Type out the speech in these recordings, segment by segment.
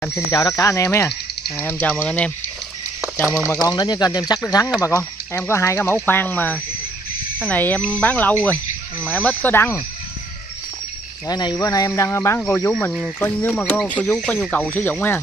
Em xin chào tất cả anh em ha. À, em chào mừng anh em. Chào mừng bà con đến với kênh em sắc đến Thắng đó bà con. Em có hai cái mẫu khoan mà cái này em bán lâu rồi mà em ít có đăng. Cái này bữa nay em đang bán cô chú mình có nếu mà có cô chú có nhu cầu sử dụng ha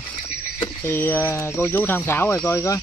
thì à, cô chú tham khảo rồi coi có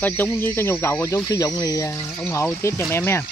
có chúng với cái nhu cầu cô chú sử dụng thì à, ủng hộ tiếp giùm em ha.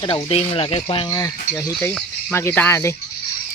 Cái đầu tiên là cái khoan à, giờ hi tí Makita này đi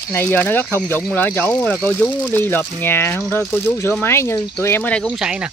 này giờ nó rất thông dụng là ở chỗ là cô chú đi lợp nhà, không thôi cô chú sửa máy như tụi em ở đây cũng xài nè.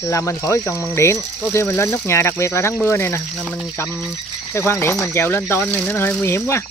Là mình khỏi cần bằng điện, có khi mình lên nóc nhà, đặc biệt là tháng mưa này nè, là mình cầm cái khoan điện mình trèo lên ton này nó hơi nguy hiểm quá.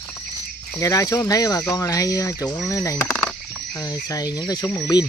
Giờ đa số em thấy bà con là hay ờ, chuộng cái này nè xài những cái súng bằng pin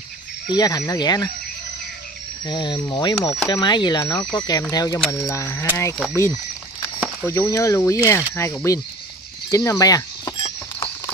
cái giá thành nó rẻ nữa. Ờ, mỗi một cái máy gì là nó có kèm theo cho mình là hai cục pin. Cô chú nhớ lưu ý ha, hai cục pin 9 ampere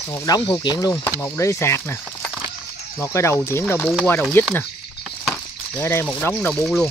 một đống phụ kiện luôn, một đế sạc nè, một cái đầu chuyển đầu bu qua đầu dít nè. Để đây một đống đầu bu luôn.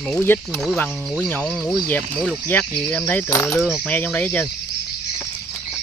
Mũi dít, mũi bằng, mũi nhọn, mũi dẹp, mũi lục giác gì em thấy từ lưa một me trong đấy hết trơn.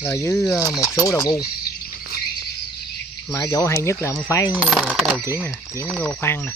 Rồi dưới ờ, một số đầu bu. Mà chỗ hay nhất là ông phải cái đầu chuyển nè, chuyển vô khoang nè.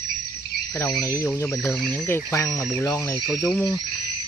Cái đầu này ví dụ như bình thường, những cái khoang mà bù lon này, cô chú muốn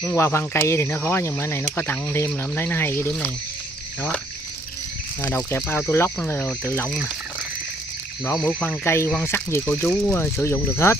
muốn qua khoan cây thì nó khó, nhưng mà cái này nó có tặng thêm là em thấy nó hay cái điểm này. Đó đầu kẹp auto lock là tự động. Bỏ mũi khoan cây, khoan sắt gì cô chú ờ, sử dụng được hết.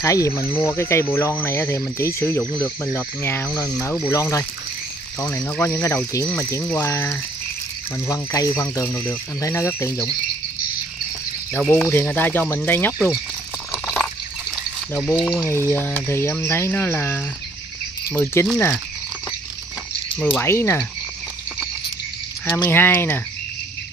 Thấy gì mình mua cái cây bù lon này thì mình chỉ sử dụng được mình lợp nhà không nên mở bù lon thôi. Con này nó có những cái đầu chuyển mà chuyển qua mình khoan cây, khoan tường được được. Em thấy nó rất tiện dụng. Đầu bu thì người ta cho mình đây nhóc luôn. Đầu bu thì ờ, thì em thấy nó là 19 nè 17 nè 22 nè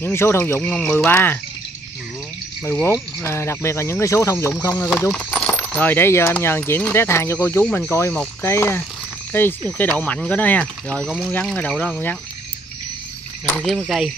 những số thông dụng 13 14 là đặc biệt là những cái số thông dụng không nha cô chú? Rồi để giờ em nhờ chuyển test hàng cho cô chú mình coi một cái cái cái độ mạnh của nó ha. Rồi con muốn gắn cái đầu đó con gắn. Rồi kiếm cái cây.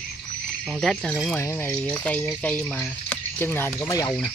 Con test là đúng rồi cái này cái cây cái cây mà chân nền có máy dầu nè.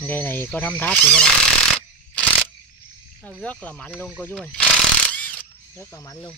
Cây này có thấm tháp gì đó nó rất là mạnh luôn cô chú ơi. Rất là mạnh luôn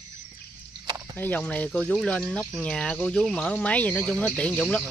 cái dòng này cô chú lên nóc nhà cô chú mở máy gì nói chung nó tiện dụng lắm.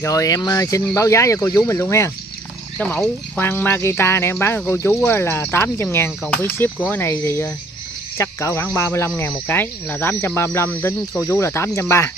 Rồi em ờ, xin báo giá cho cô chú mình luôn ha. Cái mẫu khoan Makita này em bán cho cô chú là 800 ngàn còn phí ship của cái này thì ờ, chắc cỡ khoảng 35 ngàn một cái là 835 tính cô chú là 830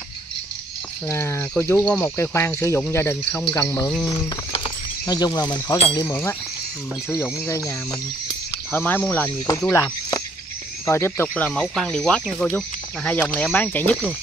là cô chú có một cây khoan sử dụng gia đình không cần mượn. Nói chung là mình khỏi cần đi mượn á. Mình sử dụng cái nhà mình thoải mái muốn làm gì cô chú làm rồi tiếp tục là mẫu khoan đi quát nha cô chú. Là hai dòng này em bán chạy nhất luôn.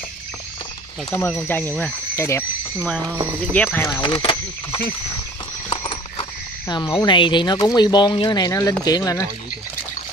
Rồi cảm ơn con trai nhiều nha trai đẹp. Mang dép hai màu luôn. À, mẫu này thì nó cũng y bon như thế này nó linh kiện là nó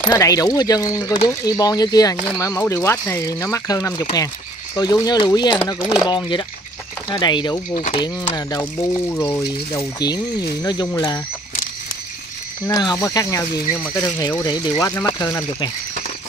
nó đầy đủ hết trơn cô chú. Y bon như kia nhưng mà mẫu điều quát này thì nó mắc hơn 50 ngàn cô chú nhớ lưu ý nó cũng y bon vậy đó. Nó đầy đủ phụ kiện là đầu bu rồi đầu chuyển gì nói chung là nó không có khác nhau gì nhưng mà cái thương hiệu thì điều quát nó mắc hơn 50 ngàn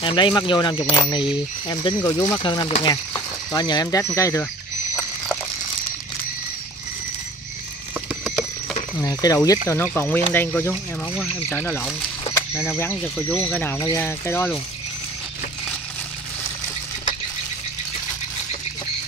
em lấy mắc vô 50 ngàn thì em tính cô chú mắc hơn 50 ngàn. Rồi nhờ em test một cái thưa. Nè, cái đầu dít rồi nó còn nguyên đây cô chú em không em sợ nó lộn. Nên em gắn cho cô chú cái nào nó ra cái đó luôn.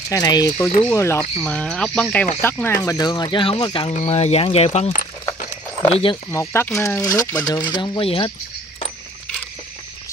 Cái này cô chú lọt mà ốc bắn cây một tấc nó ăn bình thường rồi chứ không có cần à, dạng về phân. Vậy chứ một tấc nó nuốt bình thường chứ không có gì hết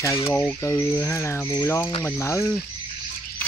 xà gồ cừ hay là bùi lon mình mở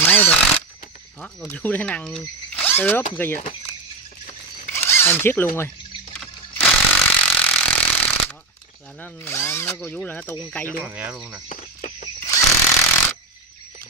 máy rồi đó còn chú để năng cái rớp cái gì em siết luôn rồi. Đó, là nó là nó cô chú là nó tu con cây luôn, luôn nè.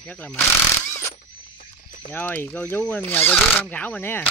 rất là mạnh. Rồi cô chú em nhờ cô chú tham khảo mình nha.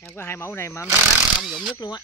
Em có hai mẫu này mà em thấy bán thông dụng nhất luôn á.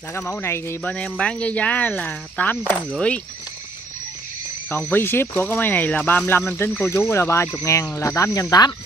Là cái mẫu này thì bên em bán với giá là tám trăm rưỡi còn phí ship của cái máy này là 35 em tính cô chú là 30 ngàn là 880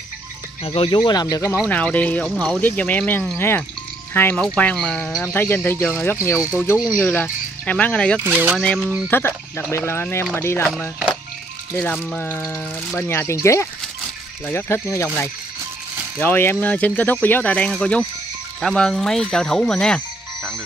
à, cô chú có làm được cái mẫu nào thì ủng hộ tiếp giùm em ha. Hai mẫu khoan mà em thấy trên thị trường là rất nhiều cô chú cũng như là em bán ở đây rất nhiều anh em thích đặc biệt là anh em mà đi làm đi làm ờ, bên nhà tiền chế là rất thích những cái dòng này. Rồi em ờ, xin kết thúc video tại đây cô chú. Cảm ơn mấy trợ thủ mình nha.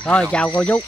Rồi chào cô chú